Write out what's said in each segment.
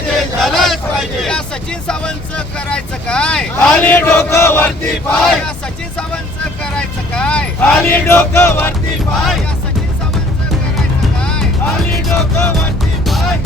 पाहिजे झालंच पाहिजे. या सचिन सावंतचं करायचं काय? खाली डोकं वरती पाय. या सचिन सावंतचं करायचं काय? खाली डोकं वरती पाय. या सचिन सावंतचं करायचं काय? खाली डोकं वरती पाय.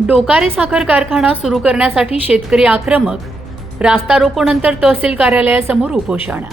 डोकारे साखर कारखाना सुरू करण्यासाठी शेतकरी आक्रमक रास्ता रोकोनंतर तहसील कार्यालयासमोर उपोषण.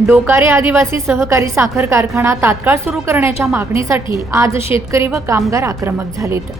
डोकारे आदिवासी सहकारी साखर कारखाना तात्काळ सुरू करण्याच्या मागणीसाठी आज शेतकरी व कामगार आक्रमक झालेत.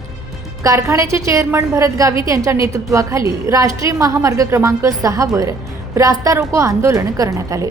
कारखान्याचे चेअरमन भरत गावित यांच्या नेतृत्वाखाली राष्ट्रीय महामार्ग क्रमांक सहावर रास्ता रोको आंदोलन करण्यात आले.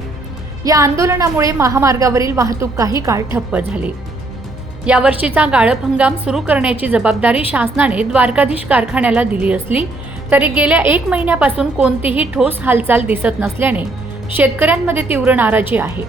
या आंदोलनामुळे महामार्गावरील वाहतूक काही काळ ठप्प झाली. यावर्षीचा गाळप हंगाम सुरू करण्याची जबाबदारी शासनाने द्वारकाधीश कारखान्याला दिली असली तरी गेल्या एक महिन्यापासून कोणतीही ठोस हालचाल दिसत नसल्याने शेतकऱ्यांमध्ये तीव्र नाराजी आहे.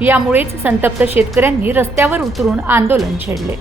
यामुळेच संतप्त शेतकऱ्यांनी रस्त्यावर उतरून आंदोलन छेडले.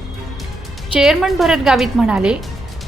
चेअरमन भरत गावित म्हणाले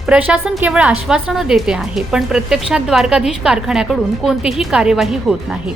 प्रशासन केवळ आश्वासनं देते आहे पण प्रत्यक्षात द्वारकाधीश कारखान्याकडून कोणतीही कार्यवाही होत नाही.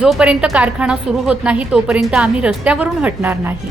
जोपर्यंत कारखाना सुरू होत नाही तोपर्यंत आम्ही रस्त्यावरून हटणार नाही.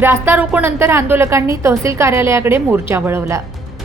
रास्ता रोकोनंतर आंदोलकांनी तहसील कार्यालयाकडे मोर्चा वळवला.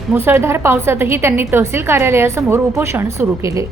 मुसळधार पावसातही त्यांनी तहसील कार्यालयासमोर उपोषण सुरू केले.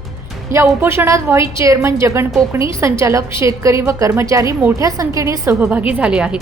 या उपोषणात व्हाईस चेअरमन जगन कोकणी संचालक शेतकरी व कर्मचारी मोठ्या संख्येने सहभागी झाले आहेत.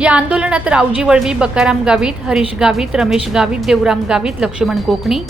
या आंदोलनात रावजी वळवी बकाराम गावित हरीश गावित रमेश गावित देवराम गावित लक्ष्मण कोकणी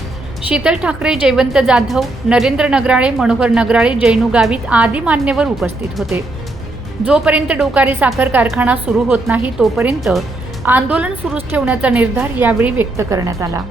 शीतल ठाकरे जयवंत जाधव नरेंद्र नगराळे मनोहर नगराळे जैनू गावित आदी मान्यवर उपस्थित होते. जोपर्यंत डोकारी साखर कारखाना सुरू होत नाही तोपर्यंत आंदोलन सुरूच ठेवण्याचा निर्धार यावेळी व्यक्त करण्यात आला.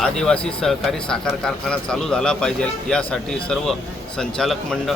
आदिवासी सहकारी साखर कारखाना चालू झाला पाहिजे यासाठी सर्व संचालक मंडळ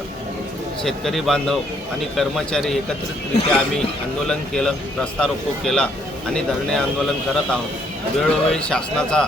शेतकरी बांधव आणि कर्मचारी एकत्रितरित्या आम्ही आंदोलन केलं रस्ता रोको केला आणि धरणे आंदोलन करत आहोत. वेळोवेळी शासनाचा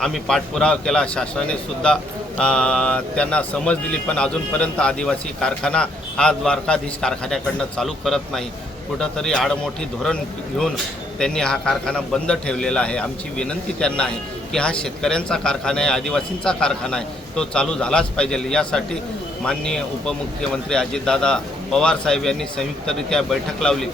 आम्ही पाठपुरावा केला शासनाने सुद्धा त्यांना समज दिली पण अजूनपर्यंत आदिवासी कारखाना हा द्वारकाधीश कारखान्याकडनं चालू करत नाही. कुठंतरी आडमोठी धोरण घेऊन त्यांनी हा कारखाना बंद ठेवलेला आहे. आमची विनंती त्यांना आहे की हा शेतकऱ्यांचा कारखाना आहे आदिवासींचा कारखाना आहे तो चालू झालाच पाहिजे. यासाठी माननीय उपमुख्यमंत्री अजितदादा पवार साहेब यांनी संयुक्तरित्या बैठक लावली.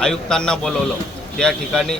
आयुक्तांना बोलवलं. त्या ठिकाणी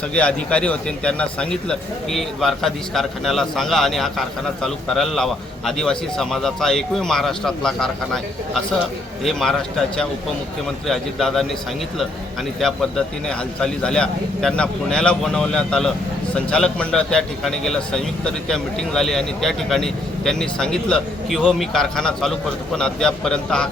सगळे अधिकारी होते आणि त्यांना सांगितलं की द्वारकाधीश कारखान्याला सांगा आणि हा कारखाना चालू करायला लावा. आदिवासी समाजाचा एकमेव महाराष्ट्रातला कारखाना आहे. असं हे महाराष्ट्राच्या उपमुख्यमंत्री अजितदादांनी सांगितलं आणि त्या पद्धतीने हालचाली झाल्या. त्यांना पुण्याला बनवण्यात आलं. संचालक मंडळ त्या ठिकाणी गेलं. संयुक्तरित्या मिटिंग झाली आणि त्या ठिकाणी त्यांनी सांगितलं की हो मी कारखाना चालू करतो पण अद्यापपर्यंत हा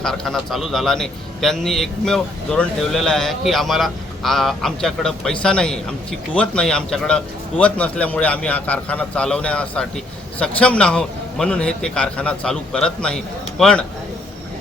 कारखाना चालू झाला नाही. त्यांनी एकमेव धोरण ठेवलेलं आहे की आम्हाला आमच्याकडं पैसा नाही आमची कुवत नाही आमच्याकडं कुवत नसल्यामुळे आम्ही हा कारखाना चालवण्यासाठी सक्षम नाहोत म्हणून हे ते कारखाना चालू करत नाही. पण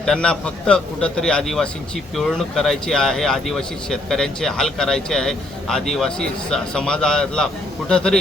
त्यांना फक्त कुठंतरी आदिवासींची पिळवणूक करायची आहे आदिवासी शेतकऱ्यांचे हाल करायचे आहे आदिवासी स समाजाला कुठंतरी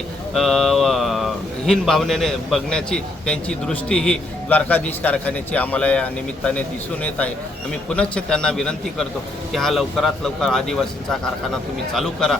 हीन भावनेने बघण्याची त्यांची दृष्टी ही द्वारकाधीश कारखान्याची आम्हाला या निमित्ताने दिसून येत आहे. आम्ही पुनश्च त्यांना विनंती करतो की हा लवकरात लवकर आदिवासींचा कारखाना तुम्ही चालू करा.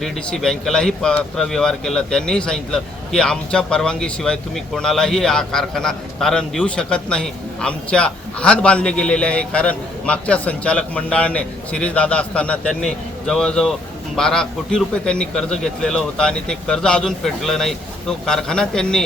डी डी सी बँकेलाही पत्रव्यवहार केलं त्यांनीही सांगितलं की आमच्या परवानगीशिवाय तुम्ही कोणालाही हा कारखाना तारण देऊ शकत नाही. आमच्या हात बांधले गेलेले आहे कारण मागच्या संचालक मंडळाने शिरीषदादा असताना त्यांनी जवळजवळ बारा कोटी रुपये त्यांनी कर्ज घेतलेलं होतं आणि ते कर्ज अजून फेटलं नाही. तो कारखाना त्यांनी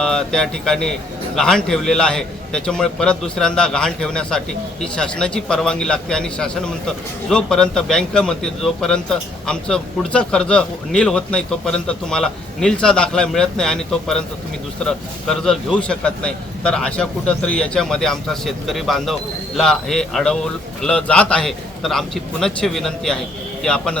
त्या ठिकाणी गहाण ठेवलेला आहे. त्याच्यामुळे परत दुसऱ्यांदा गहाण ठेवण्यासाठी ही शासनाची परवानगी लागते आणि शासन म्हणतं जोपर्यंत बँक म्हणते जोपर्यंत आमचं पुढचं कर्ज नील होत नाही तोपर्यंत तुम्हाला नीलचा दाखला मिळत नाही आणि तोपर्यंत तुम्ही दुसरं कर्ज घेऊ शकत नाही. तर अशा कुठंतरी याच्यामध्ये आमचा शेतकरी बांधवला हे अडवलं जात आहे. तर आमची पुनच्छ विनंती आहे की आपण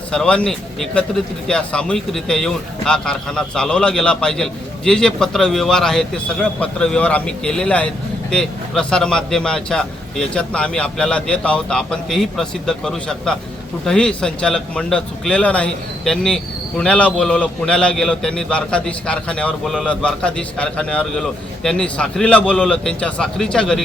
सर्वांनी एकत्रितरित्या सामूहिकरित्या येऊन हा कारखाना चालवला गेला पाहिजे. जे जे पत्रव्यवहार आहे ते सगळं पत्रव्यवहार आम्ही केलेले आहेत ते प्रसारमाध्यमाच्या याच्यातनं आम्ही आपल्याला देत आहोत. आपण तेही प्रसिद्ध करू शकता. कुठंही संचालक मंडळ चुकलेलं नाही. त्यांनी पुण्याला बोलवलं पुण्याला गेलो त्यांनी द्वारकाधीश कारखान्यावर बोलवलं द्वारकाधीश कारखान्यावर गेलो त्यांनी साखरीला बोलवलं त्यांच्या साखरीच्या घरी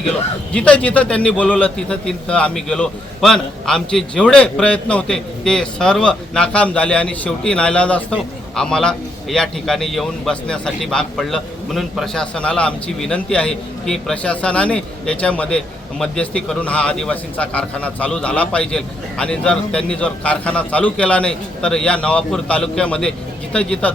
गेलो. जिथं जिथं त्यांनी बोलवलं तिथं तिथं आम्ही गेलो. पण आमचे जेवढे प्रयत्न होते ते सर्व नाकाम झाले आणि शेवटी नायलाज असतो. आम्हाला या ठिकाणी येऊन बसण्यासाठी भाग पडलं. म्हणून प्रशासनाला आमची विनंती आहे की प्रशासनाने याच्यामध्ये मध्यस्थी करून हा आदिवासींचा कारखाना चालू झाला पाहिजे. आणि जर त्यांनी जर कारखाना चालू केला नाही तर या नवापूर तालुक्यामध्ये जिथं जिथं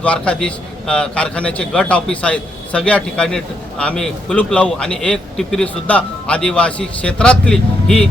द्वारकाधीश कारखान्याचे गट ऑफिस आहेत सगळ्या ठिकाणी आम्ही कुलूप लावू आणि एक टिपरीसुद्धा आदिवासी क्षेत्रातली ही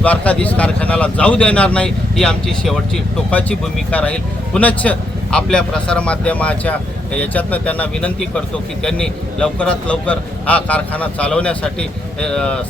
द्वारकाधीश कारखान्याला जाऊ देणार नाही ही आमची शेवटची टोकाची भूमिका राहील. पुनश्च आपल्या प्रसारमाध्यमाच्या याच्यातनं त्यांना विनंती करतो की त्यांनी लवकरात लवकर हा कारखाना चालवण्यासाठी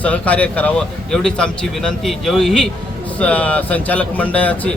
सहकार्य करावं. एवढीच आमची विनंती. जेवढीही स संचालक मंडळाची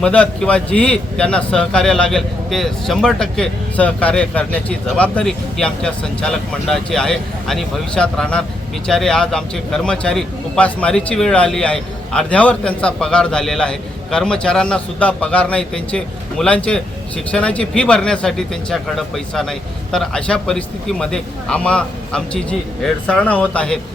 मदत किंवा जीही त्यांना सहकार्य लागेल ते शंभर टक्के सहकार्य करण्याची जबाबदारी ही आमच्या संचालक मंडळाची आहे. आणि भविष्यात राहणार बिचारे आज आमचे कर्मचारी उपासमारीची वेळ आली आहे. अर्ध्यावर त्यांचा पगार झालेला आहे. कर्मचाऱ्यांना सुद्धा पगार नाही त्यांचे मुलांचे शिक्षणाची फी भरण्यासाठी त्यांच्याकडं पैसा नाही. तर अशा परिस्थितीमध्ये आम्हा आमची जी हेडसाळणा होत आहेत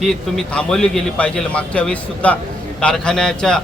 ती तुम्ही थांबवली गेली पाहिजे मागच्या वेळेससुद्धा कारखान्याच्या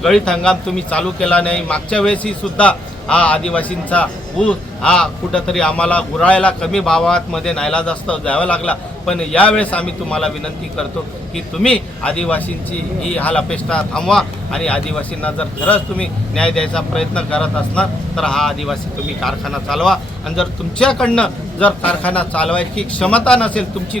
गळीत हंगाम तुम्ही चालू केला नाही. मागच्या वेळेसही सुद्धा हा आदिवासींचा ऊस हा कुठंतरी आम्हाला गुराळ्याला कमी भावामध्ये न्यायला जास्त द्यावा लागला. पण यावेळेस आम्ही तुम्हाला विनंती करतो की तुम्ही आदिवासींची ही हाल अपेष्टा थांबवा आणि आदिवासींना जर खरंच तुम्ही न्याय द्यायचा प्रयत्न करत असणार तर हा आदिवासी तुम्ही कारखाना चालवा. आणि जर तुमच्याकडनं जर कारखाना चालवायची क्षमता नसेल तुमची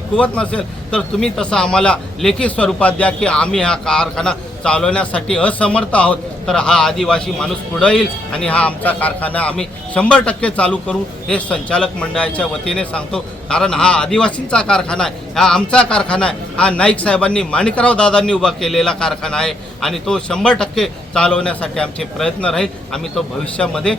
कुवत नसेल तर तुम्ही तसं आम्हाला लेखी स्वरूपात द्या की आम्ही हा कारखाना चालवण्यासाठी असमर्थ आहोत. तर हा आदिवासी माणूस पुढं येईल आणि हा आमचा कारखाना आम्ही शंभर टक्के चालू करू हे संचालक मंडळाच्या वतीने सांगतो. कारण हा आदिवासींचा कारखाना आहे हा आमचा कारखाना आहे. हा नाईक साहेबांनी माणिकराव दादांनी उभा केलेला कारखाना आहे आणि तो शंभर टक्के चालवण्यासाठी आमचे प्रयत्न राहील. आम्ही तो भविष्यामध्ये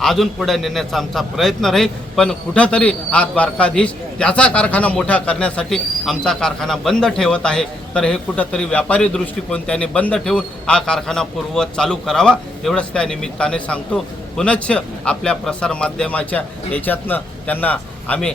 अजून पुढे नेण्याचा आमचा प्रयत्न राहील. पण कुठंतरी हा द्वारकाधीश त्याचा कारखाना मोठा करण्यासाठी आमचा कारखाना बंद ठेवत आहे. तर हे कुठंतरी व्यापारी दृष्टिकोन त्याने बंद ठेवून हा कारखाना पूर्ववत चालू कर. करावा एवढंच त्या निमित्ताने सांगतो. पुनश्च आपल्या प्रसारमाध्यमाच्या याच्यातनं त्यांना आम्ही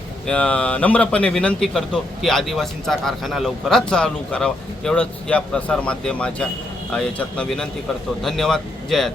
नम्रपणे विनंती करतो की आदिवासींचा कारखाना लवकरच चालू करावा. एवढंच या प्रसारमाध्यमाच्या याच्यातनं विनंती करतो. धन्यवाद. जय